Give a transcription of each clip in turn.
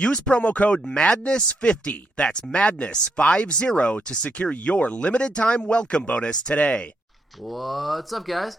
Use promo code MADNESS50, that's MADNESS50, to secure your limited time welcome bonus today. What's up, guys?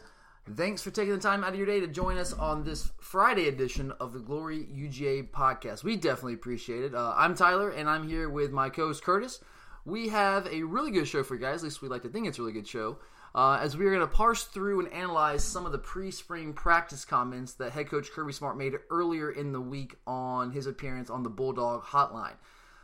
Thanks for taking the time out of your day to join us on this Friday edition of the Glory UGA podcast. We definitely appreciate it. Uh, I'm Tyler, and I'm here with my co host Curtis. We have a really good show for you guys, at least we like to think it's a really good show, uh, as we are going to parse through and analyze some of the pre spring practice comments that head coach Kirby Smart made earlier in the week on his appearance on the Bulldog Hotline.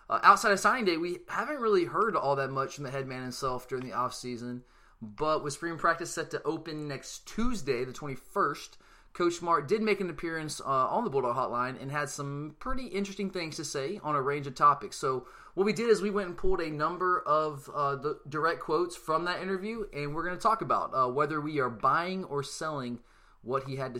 Uh, outside of signing day, we haven't really heard all that much from the head man himself during the offseason. But with spring practice set to open next Tuesday, the 21st, Coach Smart did make an appearance uh, on the Bulldog Hotline and had some pretty interesting things to say on a range of topics. So, what we did is we went and pulled a number of uh, the direct quotes from that interview, and we're going to talk about uh, whether we are buying or selling what he had to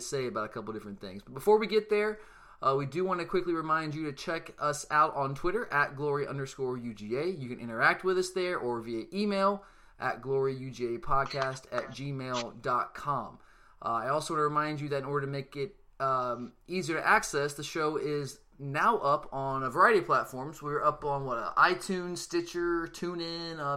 say about a couple different things. But before we get there, uh, we do want to quickly remind you to check us out on Twitter at glory underscore UGA. You can interact with us there or via email at gloryugapodcast at gmail.com. Uh, I also want to remind you that in order to make it um, easier to access, the show is now up on a variety of platforms. We're up on what uh, iTunes, Stitcher, TuneIn, uh,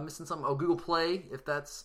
missing something. Oh, Google Play, if that's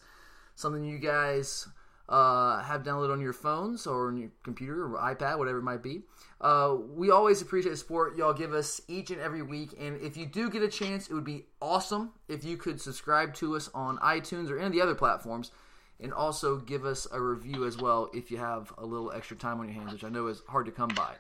something you guys uh, have downloaded on your phones or on your computer or iPad, whatever it might be. Uh, we always appreciate the support y'all give us each and every week. And if you do get a chance, it would be awesome if you could subscribe to us on iTunes or any of the other platforms. And also give us a review as well if you have a little extra time on your hands, which I know is hard to come by.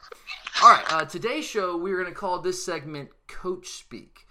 All right, uh, today's show, we're going to call this segment Coach Speak.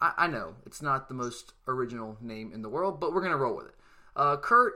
I, I, know it's not the most original name in the world, but we're going to roll with it. Uh, Kurt,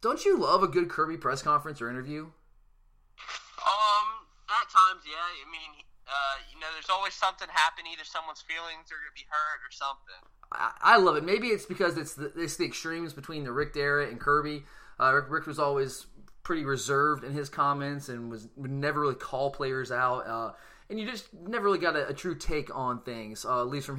don't you love a good Kirby press conference or interview? Um, at times, yeah. I mean, uh, you know, there's always something happening. Either someone's feelings are going to be hurt or something. I, I, love it. Maybe it's because it's the, it's the extremes between the Richt era and Kirby. Uh, Richt, Richt, was always pretty reserved in his comments and was would never really call players out. Uh, and you just never really got a, a true take on things, uh, at least from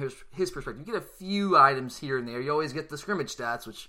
his his perspective. You get a few items here and there. You always get the scrimmage stats, which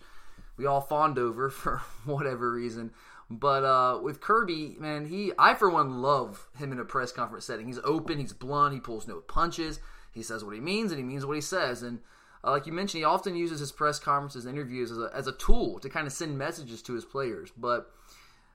we all fawned over for whatever reason. But uh, with Kirby, man, he I for one love him in a press conference setting. He's open, he's blunt, he pulls no punches. He says what he means, and he means what he says. And uh, like you mentioned, he often uses his press conferences, interviews as a, as a tool to kind of send messages to his players. But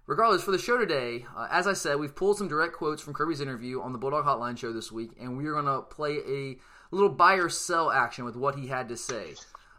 regardless, for the show today, uh, as I said, we've pulled some direct quotes from Kirby's interview on the Bulldog Hotline show this week, and we are going to play a little buy or sell action with what he had to say.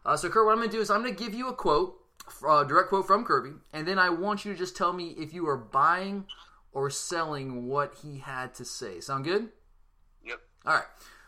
Uh, so, Kurt, what I'm going to do is I'm going to give you a quote uh, direct quote from Kirby, and then I want you to just tell me if you are buying or selling what he had to say. Sound good? Yep. All right.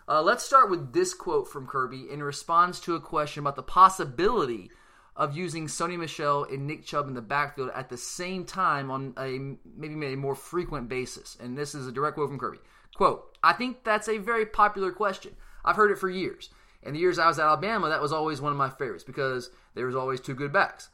Uh, let's start with this quote from Kirby in response to a question about the possibility of using Sony Michel and Nick Chubb in the backfield at the same time on a maybe a more frequent basis. And this is a direct quote from Kirby. Quote, I think that's a very popular question. I've heard it for years. In the years I was at Alabama, that was always one of my favorites because there was always two good backs.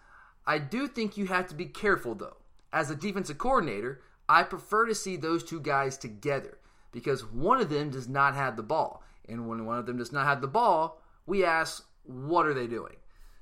I do think you have to be careful though. As a defensive coordinator, I prefer to see those two guys together because one of them does not have the ball. And when one of them does not have the ball, we ask, what are they doing?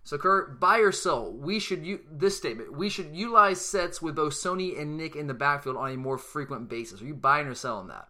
So, Kurt, buy or sell, we should use this statement. We should utilize sets with both Sony and Nick in the backfield on a more frequent basis. Are you buying or selling that?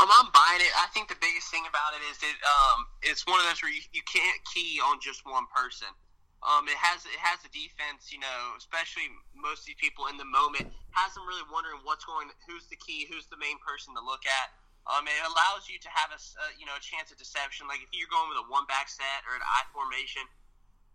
Um, I'm buying it. I think the biggest thing about it is that um, it's one of those where you, you can't key on just one person. Um, it has it has a defense, you know, especially most of these people in the moment has them really wondering what's going, who's the key, who's the main person to look at. Um, it allows you to have a uh, you know a chance of deception. Like if you're going with a one back set or an I formation,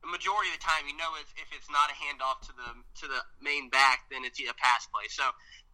the majority of the time, you know if, if it's not a handoff to the to the main back, then it's a pass play. So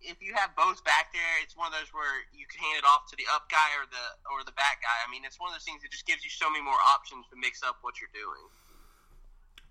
if you have both back there, it's one of those where you can hand it off to the up guy or the or the back guy. I mean, it's one of those things that just gives you so many more options to mix up what you're doing.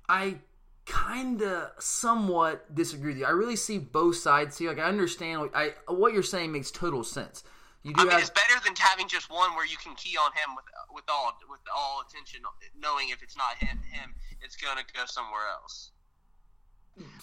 I kind of somewhat disagree with you. I really see both sides here. Like I understand, I what you're saying makes total sense. You do I mean, have, it's better than having just one where you can key on him with with all with all attention, knowing if it's not him, him it's going to go somewhere else.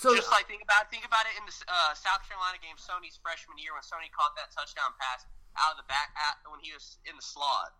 So just like think about think about it in the uh, South Carolina game, Sony's freshman year when Sony caught that touchdown pass out of the back at, when he was in the slot.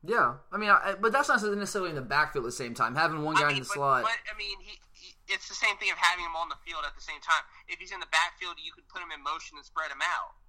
Yeah, I mean, I, but that's not necessarily in the backfield at the same time. Having one guy I mean, in the but, slot. But I mean, he, he, it's the same thing of having him on the field at the same time. If he's in the backfield, you could put him in motion and spread him out.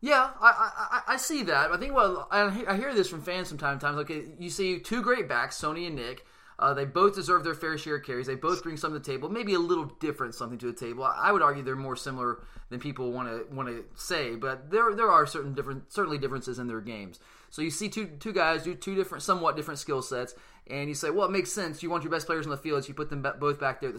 Yeah, I, I, I see that. I think well, I hear this from fans sometimes. Okay, you see two great backs, Sony and Nick. Uh, they both deserve their fair share of carries. They both bring something to the table, maybe a little different something to the table. I would argue they're more similar than people want to want to say, but there there are certain different certainly differences in their games. So you see two two guys do two different, somewhat different skill sets, and you say, well, it makes sense. You want your best players on the field, so you put them both back there at the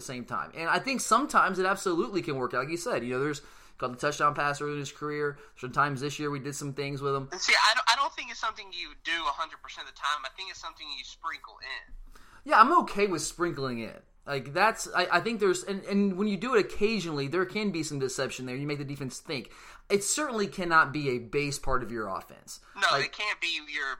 same time. And I think sometimes it absolutely can work out. Like you said, you know, there's got the touchdown pass early in his career. Sometimes this year we did some things with him. See, I don't, I don't think it's something you do 100% of the time. I think it's something you sprinkle in. Yeah, I'm okay with sprinkling it. Like that's, I, I think there's, and, and when you do it occasionally, there can be some deception there. You make the defense think. It certainly cannot be a base part of your offense. No, like, it can't be your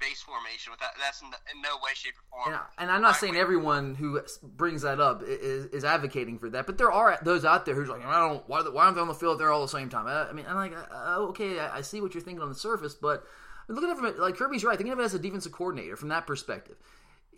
base formation. Without that's in, in no way, shape, or form. And, and I'm not saying everyone who brings that up is, is, advocating for that, but there are those out there who's like, I don't, why, why aren't they on the field there all the same time? I, I mean, I'm like, uh, okay, I, I see what you're thinking on the surface, but look at it from like Kirby's right. Thinking of it as a defensive coordinator from that perspective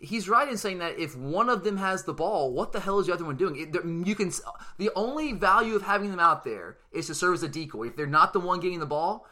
he's right in saying that if one of them has the ball, what the hell is the other one doing? It, you can the only value of having them out there is to serve as a decoy. If they're not the one getting the ball,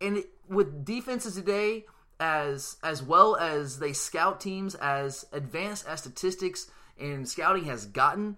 and it, with defenses today, as as well as they scout teams, as advanced as statistics and scouting has gotten,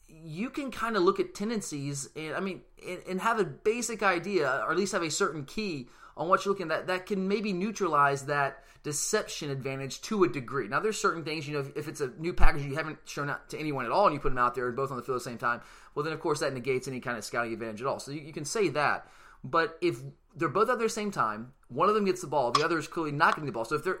you can kind of look at tendencies and I mean and, and have a basic idea, or at least have a certain key on what you're looking at that can maybe neutralize that deception advantage to a degree. Now, there's certain things, you know, if, if, it's a new package you haven't shown out to anyone at all and you put them out there both on the field at the same time, well, then of course that negates any kind of scouting advantage at all. So you, you can say that. But if they're both out there at the same time, one of them gets the ball, the other is clearly not getting the ball. So if they're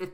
if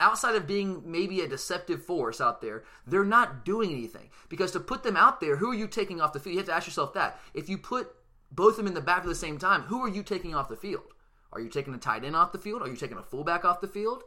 outside of being maybe a deceptive force out there, they're not doing anything. Because to put them out there, who are you taking off the field? You have to ask yourself that. If you put both of them in the back at the same time, who are you taking off the field? Are you taking a tight end off the field? Are you taking a fullback off the field?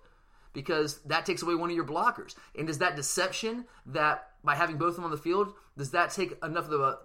Because that takes away one of your blockers. And does that deception that by having both of them on the field, does that take enough of the, uh,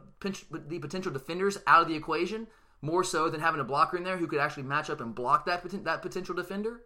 the potential defenders out of the equation more so than having a blocker in there who could actually match up and block that that potential defender?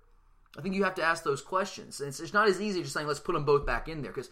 I think you have to ask those questions. It's, it's not as easy as just saying let's put them both back in there because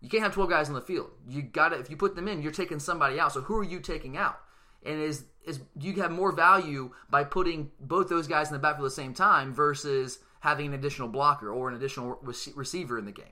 you can't have 12 guys on the field. You got to if you put them in, you're taking somebody out. So who are you taking out? And is is you have more value by putting both those guys in the backfield at the same time versus having an additional blocker or an additional receiver in the game?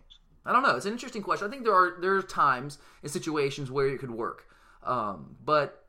I don't know. It's an interesting question. I think there are there are times and situations where it could work, um, but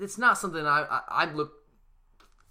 it's not something I, I I look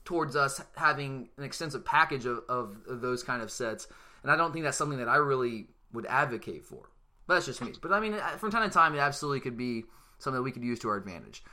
towards us having an extensive package of, of, of, those kind of sets, and I don't think that's something that I really would advocate for. But that's just me. But I mean, from time to time, it absolutely could be something that we could use to our advantage.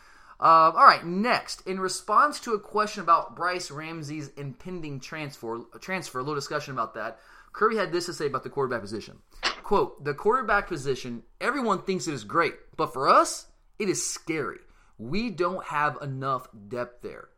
Uh, all right, next, in response to a question about Bryce Ramsey's impending transfer, transfer, a little discussion about that. Kirby had this to say about the quarterback position. Quote, the quarterback position, everyone thinks it is great, but for us, it is scary. We don't have enough depth there.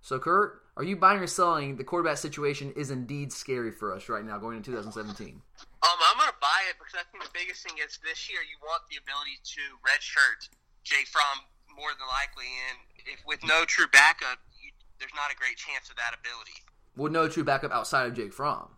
So, Kurt, are you buying or selling the quarterback situation is indeed scary for us right now going into 2017? Um, I'm going to buy it because I think the biggest thing is this year you want the ability to redshirt Jake Fromm more than likely. And if with no true backup, you, there's not a great chance of that ability. With no true backup outside of Jake Fromm.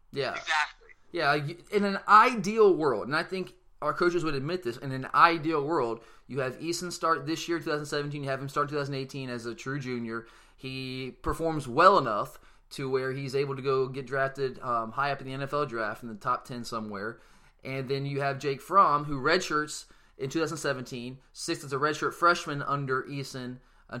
Yeah. Exactly. Yeah. In an ideal world, and I think our coaches would admit this, in an ideal world, you have Eason start this year, 2017. You have him start 2018 as a true junior. He performs well enough to where he's able to go get drafted um, high up in the NFL draft in the top 10 somewhere. And then you have Jake Fromm, who redshirts in 2017, sixth as a redshirt freshman under Eason uh, in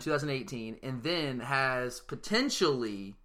2018, and then has potentially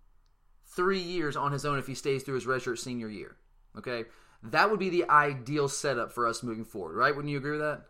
three years on his own if he stays through his redshirt senior year. Okay, that would be the ideal setup for us moving forward, right? Wouldn't you agree with that?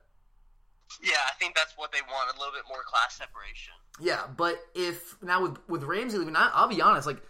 Yeah, I think that's what they want a little bit more class separation. Yeah, but if now with with Ramsey leaving, I, I'll be honest, like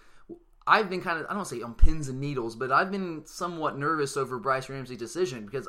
I've been kind of I don't say on pins and needles, but I've been somewhat nervous over Bryce Ramsey's decision because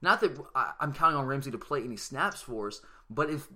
not that I'm counting on Ramsey to play any snaps for us, but if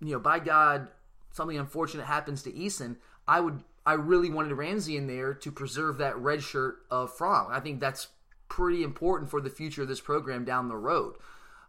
you know by God something unfortunate happens to Eason, I would I really wanted Ramsey in there to preserve that red shirt of Fromm. I think that's pretty important for the future of this program down the road.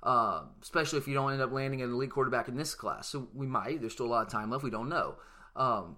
Uh, especially if you don't end up landing an elite quarterback in this class. So we might. There's still a lot of time left. We don't know. Um,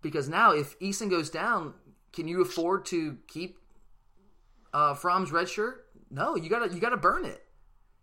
because now, if Eason goes down, can you afford to keep uh, Fromm's red shirt? No, you gotta you gotta burn it.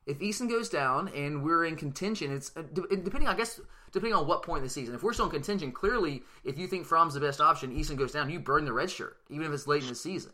If Eason goes down and we're in contention, it's uh, depending. I guess depending on what point in the season. If we're still in contention, clearly, if you think Fromm's the best option, Eason goes down, you burn the red shirt, even if it's late in the season.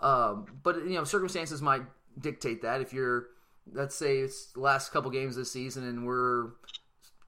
Um, but you know, circumstances might dictate that. If you're, let's say, it's the last couple games this season, and we're,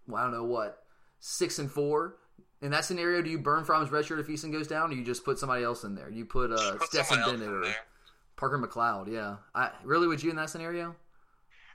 well, I don't know what, six and four. In that scenario, do you burn Fromm's red shirt if Eason goes down, or you just put somebody else in there? You put, uh, put Stetson Bennett or there. Parker McLeod. Yeah, I really would you in that scenario?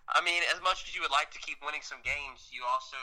I mean, as much as you would like to keep winning some games, you also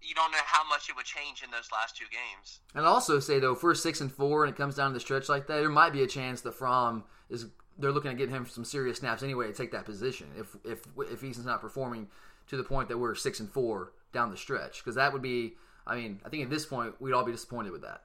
you don't know how much it would change in those last two games. And I'll also say though, if we're six and four and it comes down to the stretch like that, there might be a chance that Fromm is they're looking at getting him some serious snaps anyway to take that position. If if if Eason's not performing to the point that we're six and four down the stretch, because that would be, I mean, I think at this point we'd all be disappointed with that.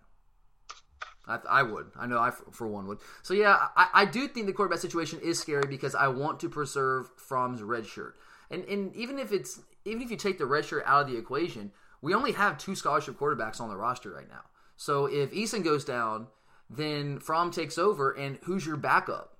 I, I would. I know I for one would. So yeah, I, I do think the quarterback situation is scary because I want to preserve Fromm's red shirt. And and even if it's even if you take the red shirt out of the equation, we only have two scholarship quarterbacks on the roster right now. So if Eason goes down, then Fromm takes over, and who's your backup?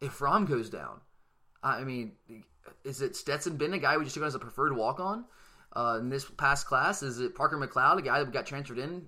If Fromm goes down, I mean, is it Stetson Bennett, a guy we just took on as a preferred walk on uh, in this past class? Is it Parker McLeod, a guy that got transferred in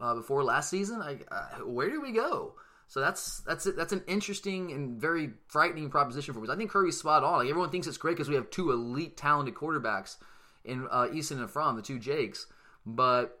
uh, before last season? I, uh, where do we go? So that's that's that's an interesting and very frightening proposition for us. I think Kirby's spot on. Like everyone thinks it's great because we have two elite, talented quarterbacks in uh, Eason and Fromm, the two Jakes. But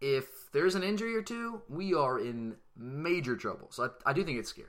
if there's an injury or two, we are in major trouble. So I, I do think it's scary.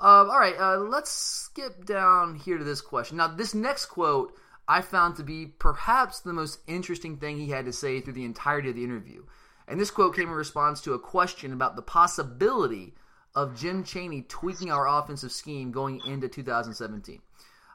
Uh, all right, uh, let's skip down here to this question. Now, this next quote I found to be perhaps the most interesting thing he had to say through the entirety of the interview. And this quote came in response to a question about the possibility of Jim Chaney tweaking our offensive scheme going into 2017.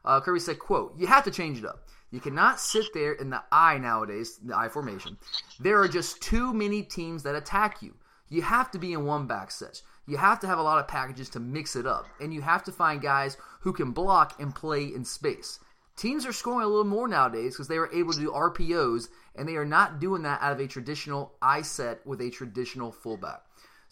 Uh, Kirby said, quote, you have to change it up. You cannot sit there in the I nowadays, the I formation. There are just too many teams that attack you. You have to be in one back set. You have to have a lot of packages to mix it up. And you have to find guys who can block and play in space. Teams are scoring a little more nowadays because they are able to do RPOs, and they are not doing that out of a traditional I set with a traditional fullback.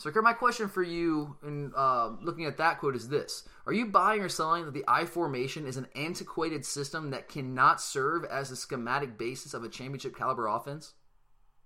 So, my question for you in uh, looking at that quote is this Are you buying or selling that the I formation is an antiquated system that cannot serve as a schematic basis of a championship caliber offense?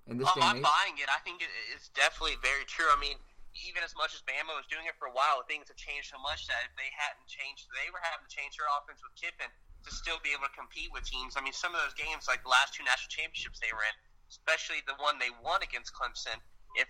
In this um, I'm buying it. I think it's definitely very true. I mean, even as much as Bama was doing it for a while, things have changed so much that if they hadn't changed, they were having to change their offense with Kiffin to still be able to compete with teams. I mean, some of those games, like the last two national championships they were in, especially the one they won against Clemson, if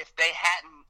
if they hadn't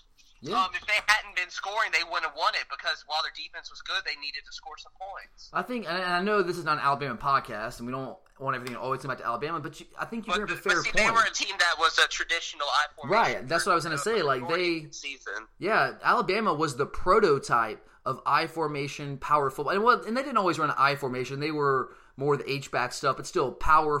yeah. Um, if they hadn't been scoring, they wouldn't have won it because while their defense was good, they needed to score some points. I think, and I know this is not an Alabama podcast, and we don't want everything to always come back to Alabama, but you, I think you bring up a fair see, point. They were a team that was a traditional I formation. Right, that's what I was going to say. Like they, season. yeah, Alabama was the prototype of I formation power football, and what, and they didn't always run an I formation. They were more the H back stuff, but still power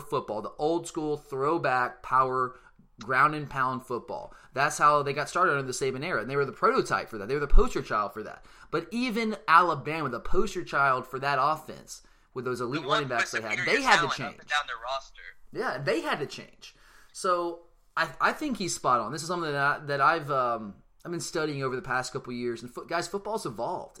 football, the old school throwback power ground and pound football. That's how they got started under the Saban era, and they were the prototype for that. They were the poster child for that. But even Alabama, the poster child for that offense, with those elite the running backs they had, they had to change. Down their roster. Yeah, they had to change. So I, I think he's spot on. This is something that I, that I've um, I've been studying over the past couple years. And fo- guys, football's evolved.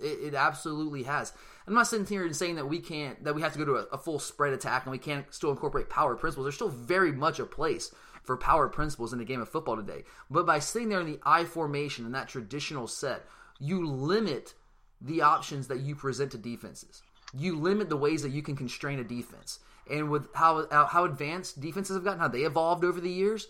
It, it, absolutely has. I'm not sitting here and saying that we can't that we have to go to a, a full spread attack and we can't still incorporate power principles. There's still very much a place for power principles in the game of football today. But by sitting there in the I formation in that traditional set, you limit the options that you present to defenses. You limit the ways that you can constrain a defense. And with how uh, how advanced defenses have gotten, how they evolved over the years,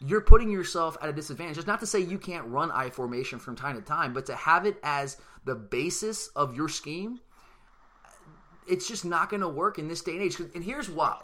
you're putting yourself at a disadvantage. It's not to say you can't run I formation from time to time, but to have it as the basis of your scheme, it's just not going to work in this day and age. And here's why.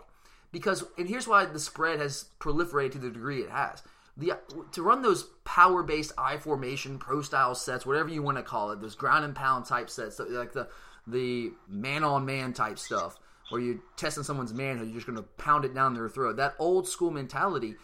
Because and here's why the spread has proliferated to the degree it has. The to run those power based I formation pro style sets, whatever you want to call it, those ground and pound type sets, like the the man on man type stuff, where you're testing someone's manhood, you're just going to pound it down their throat. That old school mentality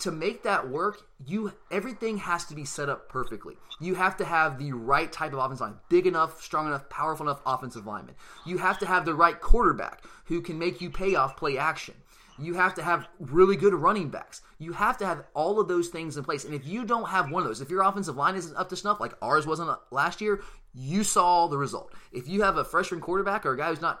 to make that work, you everything has to be set up perfectly. You have to have the right type of offensive line, big enough, strong enough, powerful enough offensive lineman. You have to have the right quarterback who can make you pay off play action. You have to have really good running backs. You have to have all of those things in place. And if you don't have one of those, if your offensive line isn't up to snuff, like ours wasn't uh, last year, you saw the result. If you have a freshman quarterback or a guy who's not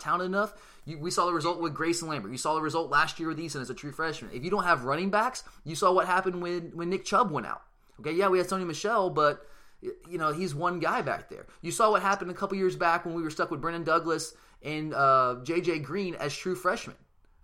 talented enough, you, we saw the result with Grayson Lambert. You saw the result last year with Eason as a true freshman. If you don't have running backs, you saw what happened when when Nick Chubb went out. Okay, yeah, we had Sony Michel, but you know he's one guy back there. You saw what happened a couple years back when we were stuck with Brendan Douglas and uh, J.J. Green as true freshmen.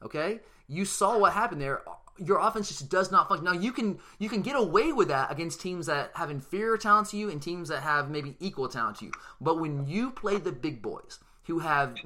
Okay, you saw what happened there your offense just does not function. Now you can you can get away with that against teams that have inferior talent to you and teams that have maybe equal talent to you. But when you play the big boys who have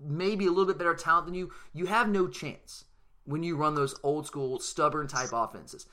maybe a little bit better talent than you, you have no chance when you run those old school stubborn type offenses.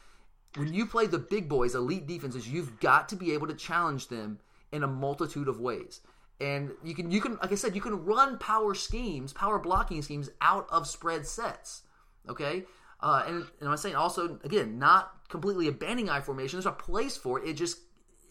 When you play the big boys, elite defenses, you've got to be able to challenge them in a multitude of ways. And you can you can like I said, you can run power schemes, power blocking schemes out of spread sets. Okay? Uh, and, and I'm saying also again, not completely abandoning I formation. There's a place for it. It just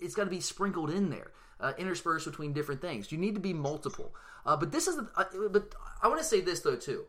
it's got to be sprinkled in there, uh, interspersed between different things. You need to be multiple. Uh, but this is the. Uh, but I want to say this though too.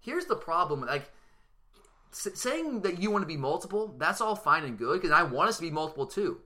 Here's the problem. Like saying that you want to be multiple, that's all fine and good because I want us to be multiple too.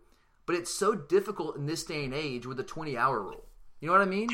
But it's so difficult in this day and age with the 20 hour rule. You know what I mean?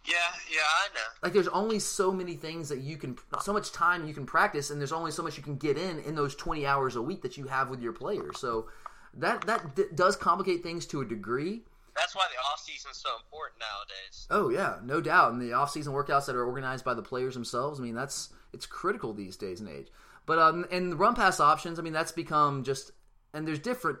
Yeah, yeah, I know. Like there's only so many things that you can, so much time you can practice, and there's only so much you can get in in those 20 hours a week that you have with your players. So that that d- does complicate things to a degree. That's why the off season is so important nowadays. Oh yeah, no doubt. And the off season workouts that are organized by the players themselves. I mean, that's it's critical these days and age. But um, and the run pass options. I mean, that's become just and there's different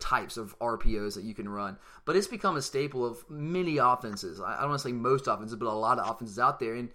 types of RPOs that you can run, but it's become a staple of many offenses. I don't want to say most offenses, but a lot of offenses out there. And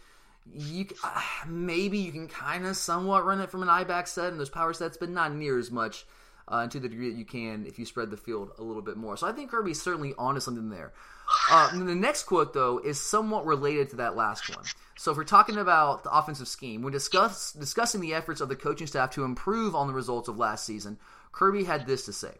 you uh, maybe you can kind of somewhat run it from an I back set and those power sets, but not near as much uh, to the degree that you can if you spread the field a little bit more. So I think Kirby's certainly onto something there. Uh, the next quote, though, is somewhat related to that last one. So if we're talking about the offensive scheme, when discuss, discussing the efforts of the coaching staff to improve on the results of last season, Kirby had this to say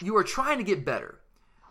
You are trying to get better.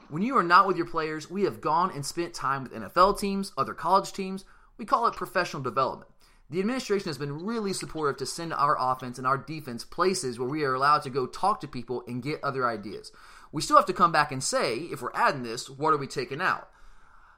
When you are not with your players, we have gone and spent time with NFL teams, other college teams. We call it professional development. The administration has been really supportive to send our offense and our defense places where we are allowed to go talk to people and get other ideas. We still have to come back and say, if we're adding this, what are we taking out?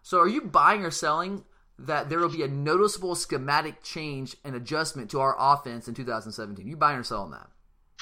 So, are you buying or selling that there will be a noticeable schematic change and adjustment to our offense in 2017? You buying or selling that?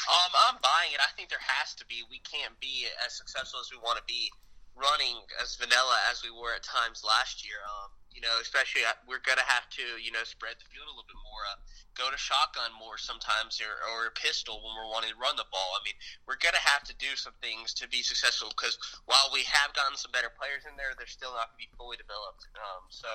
Um, I'm buying it. I think there has to be. We can't be as successful as we want to be running as vanilla as we were at times last year. Um, you know, especially uh, we're going to have to, you know, spread the field a little bit more, uh, go to shotgun more sometimes, or, or a pistol when we're wanting to run the ball. I mean, we're going to have to do some things to be successful because while we have gotten some better players in there, they're still not going to be fully developed. Um, so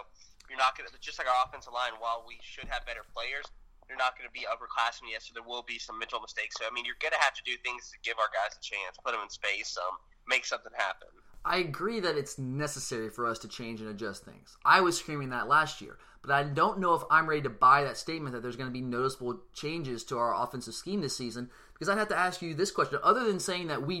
you're not going to, just like our offensive line, while we should have better players, you're not going to be upperclassmen yet, so there will be some mental mistakes. So I mean, you're going to have to do things to give our guys a chance, put them in space, um, make something happen. I agree that it's necessary for us to change and adjust things. I was screaming that last year, but I don't know if I'm ready to buy that statement that there's going to be noticeable changes to our offensive scheme this season because I'd have to ask you this question. Other than saying that we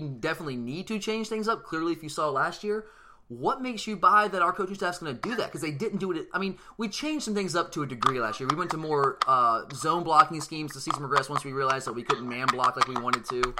definitely need to change things up, clearly, if you saw last year, what makes you buy that our coaching staff's going to do that? Because they didn't do it. I mean, we changed some things up to a degree last year. We went to more uh, zone blocking schemes to see some progress once we realized that we couldn't man block like we wanted to.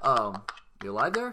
Um, you alive there?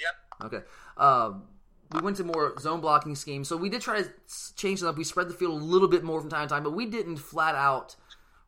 Yep. Okay. Um, we went to more zone blocking schemes, so we did try to change them up. We spread the field a little bit more from time to time, but we didn't flat out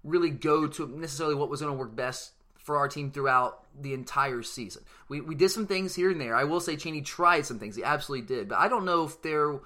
really go to necessarily what was going to work best for our team throughout the entire season. We, we did some things here and there. I will say Chaney tried some things. He absolutely did. But I don't know if there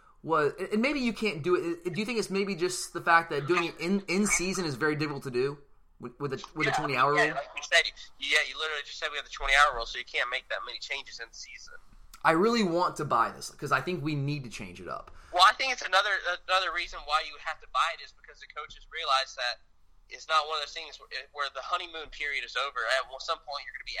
was, and maybe you can't do it. Do you think it's maybe just the fact that doing it in, in season is very difficult to do? with, with a with yeah, a twenty hour yeah, rule. like you said, yeah, you literally just said we have the twenty hour rule, so you can't make that many changes in season. I really want to buy this because I think we need to change it up. Well, I think it's another another reason why you have to buy it is because the coaches realize that it's not one of those things where, the honeymoon period is over. At some point, you're going to be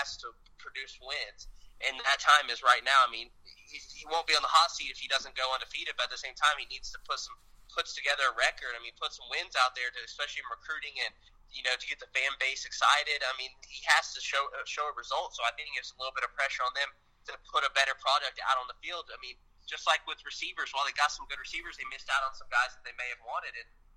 asked to produce wins, and that time is right now. I mean, he, won't be on the hot seat if he doesn't go undefeated, but at the same time, he needs to put some puts together a record. I mean, put some wins out there, to, especially in recruiting and you know to get the fan base excited. I mean, he has to show show a result. So I think there's a little bit of pressure on them to put a better product out on the field. I mean, just like with receivers, while they got some good receivers, they missed out on some guys that they may have wanted. And,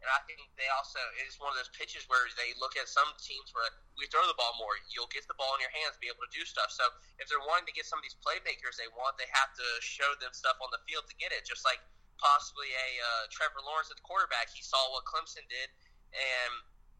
and I think they also it is one of those pitches where they look at some teams where we throw the ball more, you'll get the ball in your hands, be able to do stuff. So if they're wanting to get some of these playmakers they want, they have to show them stuff on the field to get it. Just like possibly a uh, Trevor Lawrence at the quarterback, he saw what Clemson did, and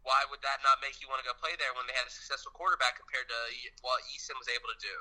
why would that not make you want to go play there when they had a successful quarterback compared to what Eason was able to do?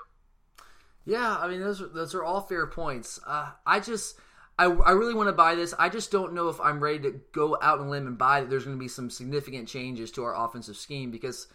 Yeah, I mean those are, those are all fair points. Uh, I just I, I really want to buy this. I just don't know if I'm ready to go out and limb and buy that there's going to be some significant changes to our offensive scheme because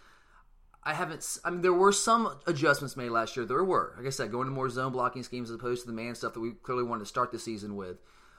I haven't. I mean, there were some adjustments made last year. There were, like I said, going to more zone blocking schemes as opposed to the man stuff that we clearly wanted to start the season with.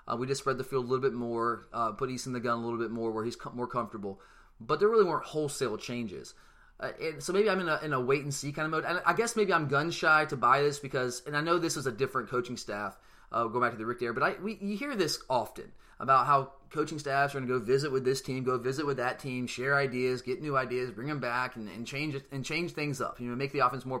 Uh, we just spread the field a little bit more, uh, put Eason the gun a little bit more where he's more comfortable. But there really weren't wholesale changes. Uh, and so maybe I'm in a, in a wait and see kind of mode. And I guess maybe I'm gun shy to buy this because, and I know this is a different coaching staff. Uh, go back to the Richt there, but I we you hear this often about how coaching staffs are going to go visit with this team, go visit with that team, share ideas, get new ideas, bring them back, and, and change it and change things up. You know, make the offense more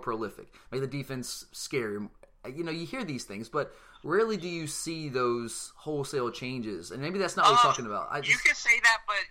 prolific, make the defense scary. You know, you hear these things, but rarely do you see those wholesale changes. And maybe that's not what Uh, he's talking about. I just, you can say that, but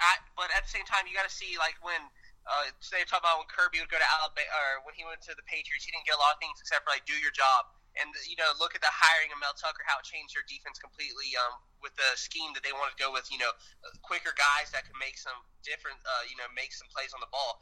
I, but at the same time, you got to see like when. Uh, say talk about when Kirby would go to Alabama, or when he went to the Patriots, he didn't get a lot of things except for like do your job. And you know, look at the hiring of Mel Tucker, how it changed their defense completely um, with the scheme that they wanted to go with. You know, quicker guys that could make some different, uh, you know, make some plays on the ball.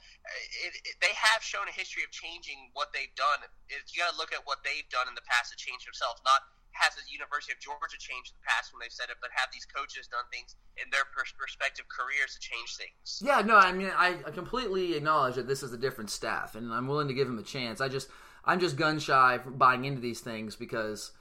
It, it, they have shown a history of changing what they've done. It, you got to look at what they've done in the past to change themselves, not has the University of Georgia changed in the past when they've said it, but have these coaches done things in their respective careers to change things? Yeah, no, I mean, I, completely acknowledge that this is a different staff, and I'm willing to give him a chance. I just, I'm just gun shy buying into these things because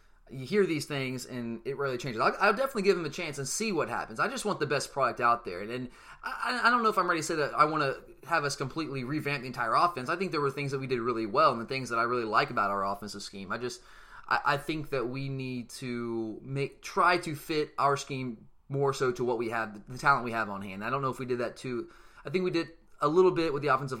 you hear these things and it really changes. I'll, I'll definitely give him a chance and see what happens. I just want the best product out there, and, and I, I don't know if I'm ready to say that I want to have us completely revamp the entire offense. I think there were things that we did really well and the things that I really like about our offensive scheme. I just, I, I think that we need to make try to fit our scheme more so to what we have, the talent we have on hand. I don't know if we did that too. I think we did a little bit with the offensive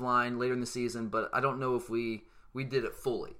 line later in the season, but I don't know if we we did it fully.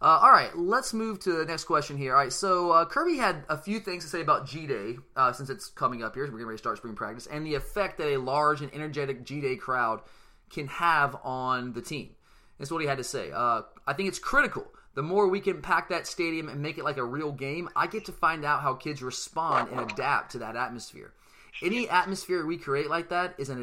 Uh, all right, let's move to the next question here. All right, so uh, Kirby had a few things to say about G Day uh, since it's coming up here. We're getting ready to start spring practice and the effect that a large and energetic G Day crowd can have on the team. This is what he had to say. Uh, I think it's critical. The more we can pack that stadium and make it like a real game, I get to find out how kids respond and adapt to that atmosphere. Any atmosphere we create like that is an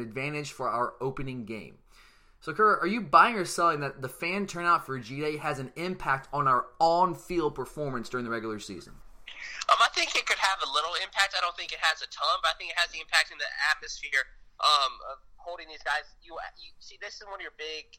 advantage for our opening game. So, Kerr, are you buying or selling that the fan turnout for G Day has an impact on our on field performance during the regular season? Um, I think it could have a little impact. I don't think it has a ton, but I think it has the impact in the atmosphere um, of holding these guys. You, you see, this is one of your big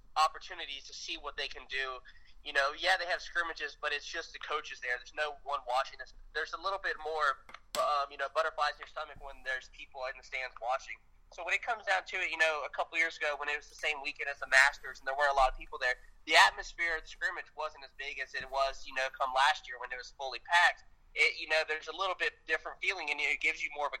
opportunities to see what they can do. You know, yeah, they have scrimmages, but it's just the coaches there. There's no one watching this. There's a little bit more, um, you know, butterflies in your stomach when there's people in the stands watching. So when it comes down to it, you know, a couple years ago when it was the same weekend as the Masters and there weren't a lot of people there, the atmosphere of the scrimmage wasn't as big as it was, you know, come last year when it was fully packed. It, you know, there's a little bit different feeling and it gives you more of a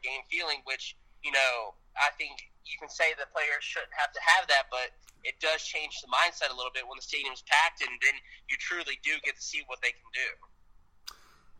game feeling, which, you know, I think you can say that players shouldn't have to have that, but it does change the mindset a little bit when the stadium's packed and then you truly do get to see what they can do.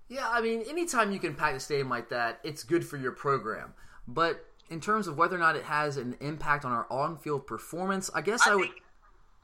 Yeah, I mean, anytime you can pack a stadium like that, it's good for your program. But in terms of whether or not it has an impact on our on-field performance, I guess I, I would. think,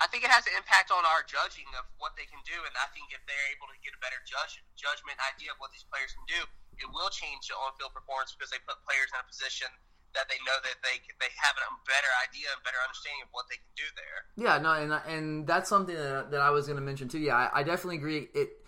I think it has an impact on our judging of what they can do, and I think if they're able to get a better judge, judgment idea of what these players can do, it will change the on-field performance because they put players in a position that they know that they they have a better idea and better understanding of what they can do there. Yeah, no, and and that's something that, that I was going to mention too. Yeah, I, I definitely agree. It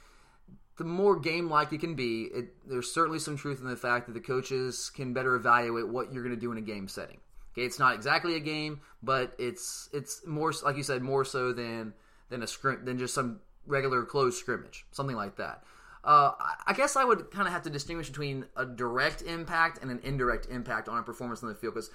the more game like it can be, it, there's certainly some truth in the fact that the coaches can better evaluate what you're going to do in a game setting. Okay, it's not exactly a game, but it's it's more like you said, more so than than a scrim than just some regular closed scrimmage, something like that. Uh, I guess I would kind of have to distinguish between a direct impact and an indirect impact on a performance on the field because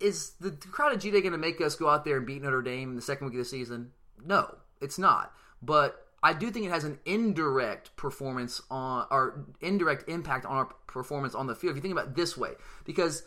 is the crowd at G Day going to make us go out there and beat Notre Dame in the second week of the season? No, it's not. But I do think it has an indirect performance on or indirect impact on our performance on the field. If you think about it this way, because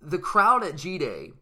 the crowd at G Day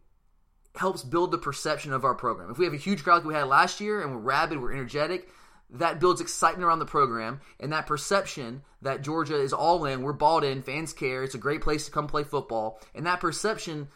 helps build the perception of our program. If we have a huge crowd like we had last year and we're rabid, we're energetic, that builds excitement around the program and that perception that Georgia is all in, we're bought in, fans care, it's a great place to come play football, and that perception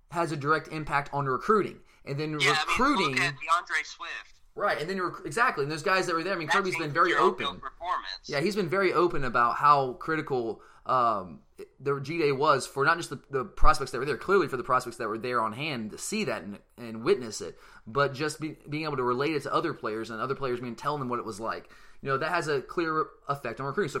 has a direct impact on recruiting. And then yeah, recruiting, I mean, look at D'Andre Swift. Right, and then rec- exactly, and those guys that were there. I mean, That Kirby's been very open. Performance. Yeah, he's been very open about how critical um, the G Day was for not just the, the prospects that were there, clearly for the prospects that were there on hand to see that and, and witness it, but just be, being able to relate it to other players and other players being telling them what it was like. You know, that has a clear effect on recruiting. So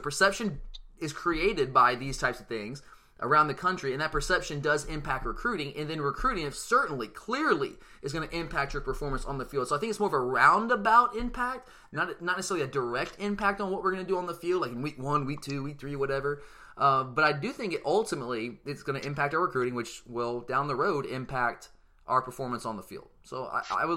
perception is created by these types of things around the country, and that perception does impact recruiting, and then recruiting certainly, clearly, is going to impact your performance on the field. So I think it's more of a roundabout impact, not not necessarily a direct impact on what we're going to do on the field, like in week one, week two, week three, whatever. Uh, but I do think it ultimately it's going to impact our recruiting, which will down the road impact our performance on the field. So I, I would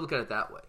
look at it that way.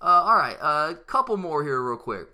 Uh, all right, a uh, couple more here, real quick.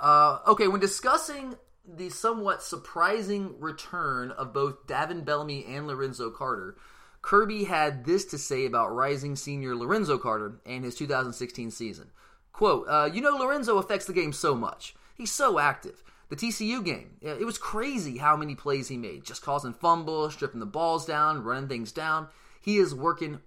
Uh, okay, when discussing the somewhat surprising return of both Davin Bellamy and Lorenzo Carter, Kirby had this to say about rising senior Lorenzo Carter and his 2016 season. Quote, uh, You know, Lorenzo affects the game so much. He's so active. The TCU game, it was crazy how many plays he made, just causing fumbles, stripping the balls down, running things down. He is working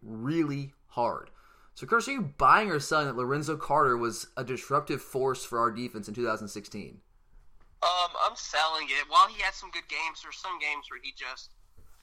really hard. So, Chris, are you buying or selling that Lorenzo Carter was a disruptive force for our defense in 2016? Um, I'm selling it. While he had some good games, there's some games where he just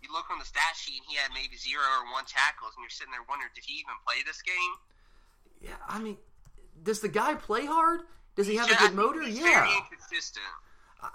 you look on the stat sheet and he had maybe zero or one tackles, and you're sitting there wondering, did he even play this game? Yeah, I mean, does the guy play hard? Does he have a good motor? He's Yeah, inconsistent.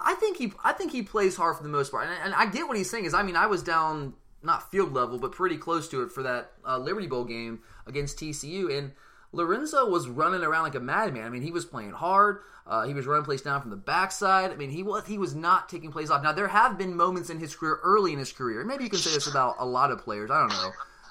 I think he I think he plays hard for the most part, and, and I get what he's saying. Is I mean I was down not field level, but pretty close to it for that uh, Liberty Bowl game against TCU, and Lorenzo was running around like a madman. I mean he was playing hard. Uh, he was running plays down from the backside. I mean he was he was not taking plays off. Now there have been moments in his career early in his career, maybe you can say this about a lot of players. I don't know.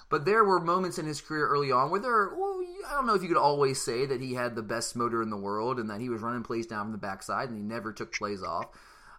But there were moments in his career early on where there, well, I don't know if you could always say that he had the best motor in the world and that he was running plays down from the backside and he never took plays off.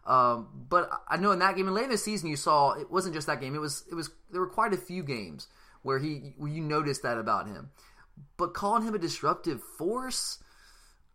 Um, but I know in that game and late in the season, you saw it wasn't just that game. It was it was there were quite a few games where he where you noticed that about him. But calling him a disruptive force,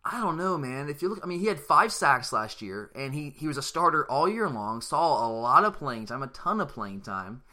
I don't know, man. If you look, I mean, he had five sacks last year, and he he was a starter all year long. Saw a lot of playing time, a ton of playing time.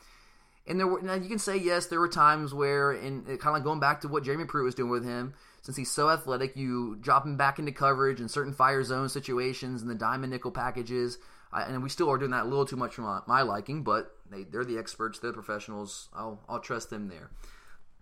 And there were now you can say yes, there were times where, and kind of like going back to what Jeremy Pruitt was doing with him, since he's so athletic, you drop him back into coverage in certain fire zone situations and the diamond nickel packages. I, and we still are doing that a little too much for my, my liking, but they, they're the experts, they're the professionals. I'll I'll trust them there.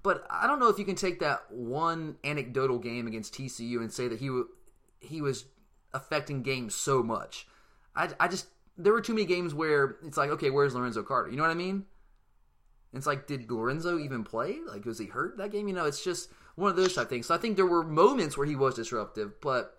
But I don't know if you can take that one anecdotal game against TCU and say that he w- he was affecting games so much. I, I just there were too many games where it's like, okay, where's Lorenzo Carter? You know what I mean? It's like, did Lorenzo even play? Like, was he hurt that game? You know, it's just one of those type things. So I think there were moments where he was disruptive, but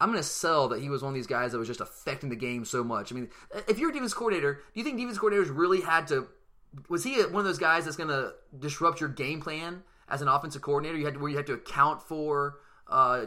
I'm going to sell that he was one of these guys that was just affecting the game so much. I mean, if you're a defense coordinator, do you think defense coordinators really had to? Was he one of those guys that's going to disrupt your game plan as an offensive coordinator? You had to, where you had to account for uh,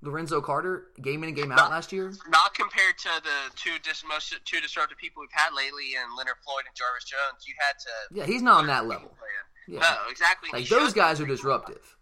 Lorenzo Carter game in and game out last year. Not compared to the two dis- most two disruptive people we've had lately, and Leonard Floyd and Jarvis Jones. You had to. Yeah, he's not on that level. Yeah. No, exactly. Like those guys are disruptive.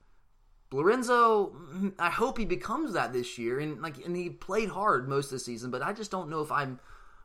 Lorenzo, mm, I hope he becomes that this year, and like, and he played hard most of the season, but I just don't know if I'm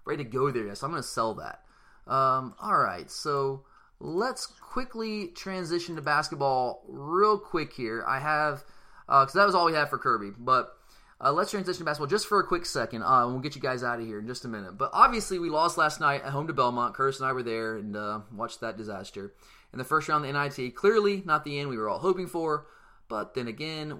ready to go there yet. So I'm going to sell that. Um, all right, so let's quickly transition to basketball real quick here. I have because that was all we had for Kirby, but. Uh, let's transition to basketball just for a quick second. Uh, we'll get you guys out of here in just a minute. But obviously, we lost last night at home to Belmont. Curtis and I were there and uh, watched that disaster. In the first round of the NIT, clearly not the end we were all hoping for. But then again,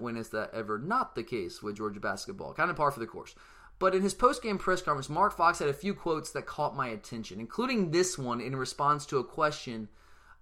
when is that ever not the case with Georgia basketball? Kind of par for the course. But in his post-game press conference, Mark Fox had a few quotes that caught my attention, including this one in response to a question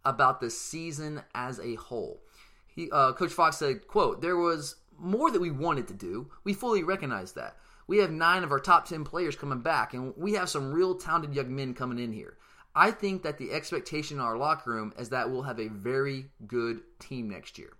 about the season as a whole. He, uh, Coach Fox said, "quote There was more that we wanted to do. We fully recognize that. We have nine of our top ten players coming back, and we have some real talented young men coming in here. I think that the expectation in our locker room is that we'll have a very good team next year.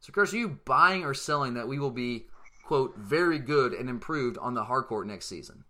So, Chris, are you buying or selling that we will be, quote, very good and improved on the hard court next season?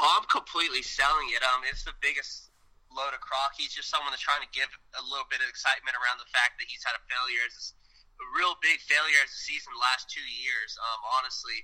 Oh, I'm completely selling it. Um, it's the biggest load of crock. He's just someone that's trying to give a little bit of excitement around the fact that he's had a failure as a real big failure as a season the last two years. Um, honestly,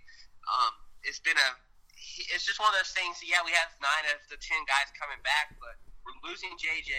um, it's been a it's just one of those things. Yeah, we have nine of the ten guys coming back, but we're losing JJ,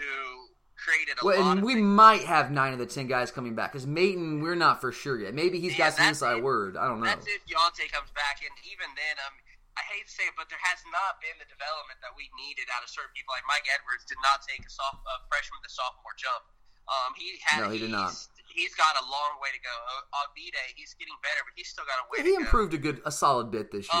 who created a well, lot. and we things. might have nine of the ten guys coming back because Maten, we're not for sure yet. Maybe he's Yeah, got some inside it. word. I don't know. That's if Deontay comes back, and even then, um, I hate to say it, but there has not been the development that we needed out of certain people. Like Mike Edwards did not take a, soph- a freshman to sophomore jump. Um, he had No, he did not. he's- got a long way to go. Uh, Avide, he's getting better, but he's still got a way he to go. improved a good, a solid bit this year,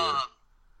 Um,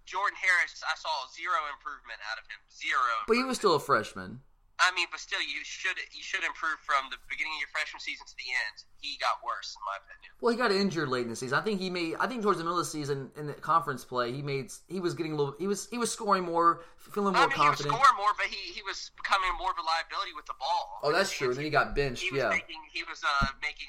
Jordan Harris, I saw zero improvement out of him. Zero. but he was still a freshman. I mean, but still, you should you should improve from the beginning of your freshman season to the end. He got worse, in my opinion. Well, he got injured late in the season. I think he made. I think towards the middle of the season in the conference play, he made. He was getting a little. He was. He was scoring more, feeling I more mean, confident. he was scoring more, but he, he was becoming more of a liability with the ball. Oh, that's true. And then he got benched. He was Yeah. making he was uh, making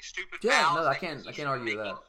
stupid Yeah, no, I can't- I can't argue be that.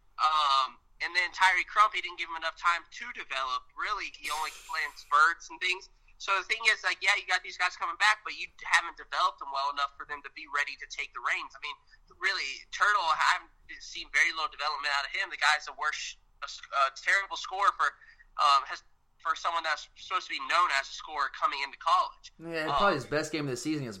Um, and then Tyree Crump, he didn't give him enough time to develop. Really, he only played in spurts and things. So the thing is, like, yeah, you got these guys coming back, but you haven't developed them well enough for them to be ready to take the reins. I mean, really, Turtle, I haven't seen very little development out of him. The guy's a worst, a, terrible scorer for um, has for someone that's supposed to be known as a scorer coming into college. Yeah, Um, probably his best game of the season against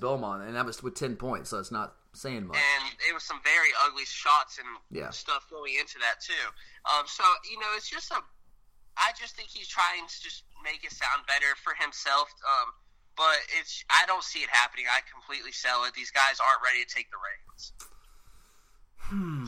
Belmont, and that was with ten points, so it's not saying much. and it was some very ugly shots and Yeah. stuff going into that too. Um, so you know, it's just a. I just think he's trying to just make it sound better for himself. Um, but it's I don't see it happening. I completely sell it. These guys aren't ready to take the reins. Hmm.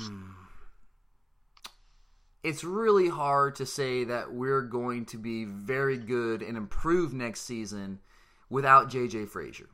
it's really hard to say that we're going to be very good and improve next season without JJ Frazier.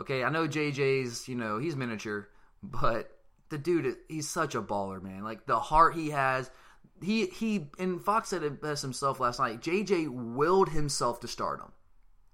Okay, I know JJ's, you know, he's miniature, but the dude, he's such a baller, man. Like the heart he has. He he and Fox said it best himself last night. JJ willed himself to stardom.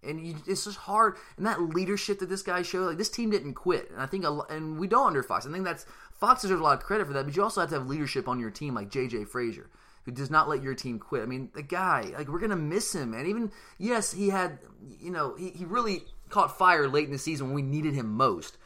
And you, it's just hard, and that leadership that this guy showed, like this team didn't quit, and I think, a, and we don't under Fox. I think that's Fox deserves a lot of credit for that, but you also have to have leadership on your team, like JJ Frazier, who does not let your team quit. I mean, the guy, like we're gonna miss him, and even yes, he had, you know, he, he really caught fire late in the season when we needed him most,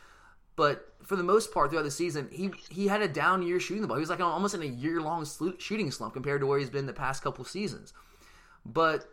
but for the most part throughout the season, he he had a down year shooting the ball. He was like almost in a year long shooting slump compared to where he's been the past couple seasons, but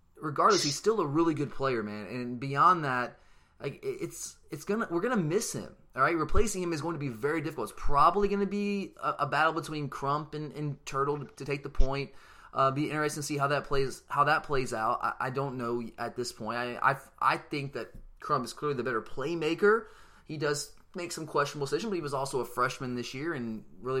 regardless, he's still a really good player, man. And beyond that, like it's it's gonna we're gonna miss him. All right, replacing him is going to be very difficult. It's probably going to be a, a battle between Crump and, and Turtle to, to take the point. Uh, be interesting to see how that plays how that plays out. I, I don't know at this point. I, I I think that Crump is clearly the better playmaker. He does make some questionable decisions, but he was also a freshman this year and really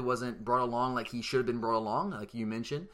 wasn't brought along like he should have been brought along, like you mentioned.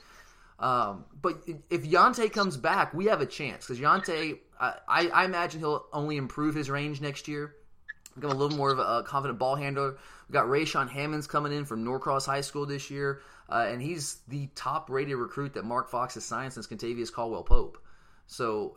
Um, but if Yante comes back, we have a chance because Yante, I, I, I imagine he'll only improve his range next year, become a little more of a, confident ball handler. We got Rayshaun Hammonds coming in from Norcross High School this year, uh, and he's the top rated recruit that Mark Fox has signed since Kentavious Caldwell Pope. So,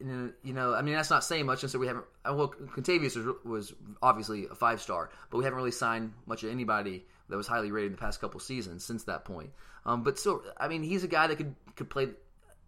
you know, I mean, that's not saying much. And so we haven't. Well, Kentavious was, was obviously a five star, but we haven't really signed much of anybody that was highly rated in the past couple seasons since that point. Um, but still, I mean, he's a guy that could could play.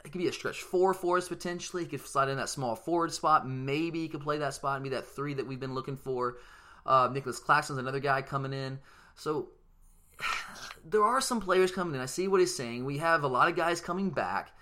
It could be a stretch four for us potentially. He could slide in that small forward spot. Maybe he could play that spot and be that three that we've been looking for. Uh, Nicolas Claxton's another guy coming in. So there are some players coming in. I see what he's saying. We have a lot of guys coming back.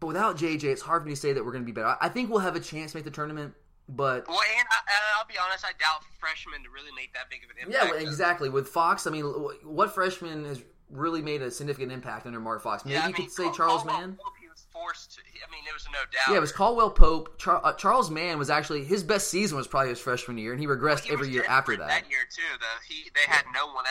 But without JJ, it's hard for me to say that we're going to be better. I think we'll have a chance to make the tournament, but Well, and I, I'll be honest, I doubt freshmen to really make that big of an impact. well, exactly. With Fox, I mean, what freshman has really made a significant impact under Mark Fox? Maybe Yeah, I you mean, could say Cal- Charles Caldwell Mann. Pope, he was forced to. I mean, it was no doubt. Yeah, it was Caldwell Pope. Char- uh, Charles Mann was actually his best season was probably his freshman year, and he regressed He every year after that. That year too, though, he they had no one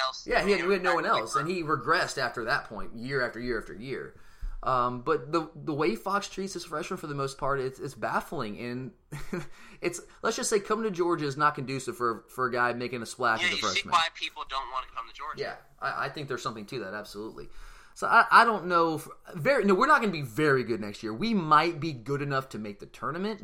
else. Yeah, he had, we had no one else, and he regressed after that point, year after year after year. Um, but the the way Fox treats his freshmen for the most part, it's, it's baffling, and it's let's just say coming to Georgia is not conducive for for a guy making a splash Yeah, as a you freshman. see why people don't want to come to Georgia. Yeah, I, I think there's something to that. Absolutely. So I, I don't know. If, very no, we're not going to be very good next year. We might be good enough to make the tournament,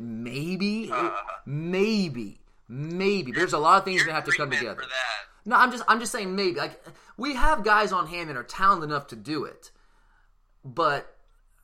maybe, maybe, maybe. But there's a lot of things that have to come together. No, I'm just I'm just saying maybe. Like we have guys on hand that are talented enough to do it, but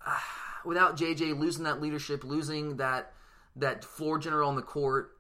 uh, without JJ losing that leadership, losing that that floor general on the court,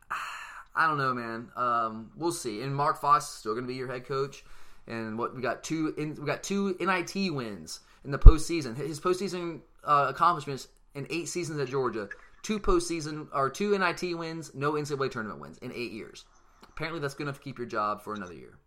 I don't know, man. Um, we'll see. And Mark Fox is still going to be your head coach. And what we got two in, we got two NIT wins in the postseason. His postseason uh, accomplishments in eight seasons at Georgia, two postseason or two NIT wins, no NCAA tournament wins in eight years. Apparently, that's enough to keep your job for another year.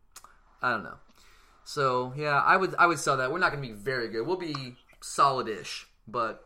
I don't know. So yeah, I would I would sell that. We're not going to be very good. We'll be solid-ish, but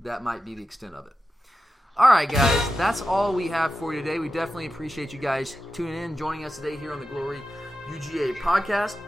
that might be the extent of it. All right, guys, that's all we have for you today. We definitely appreciate you guys tuning in, joining us today here on the Glory UGA podcast.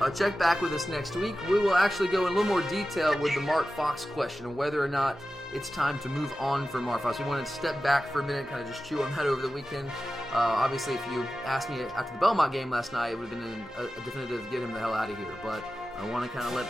Uh, check back with us next week. We will actually go in a little more detail with the Mark Fox question and whether or not it's time to move on from Mark Fox. We wanted to step back for a minute, kind of just chew on that over the weekend. Uh, obviously, if you asked me after the Belmont game last night, it would have been a, a definitive get him the hell out of here. But I want to kind of let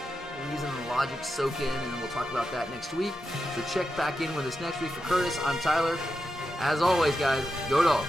reason and logic soak in, and we'll talk about that next week. So check back in with us next week. For Curtis, I'm Tyler. As always, guys, go dogs.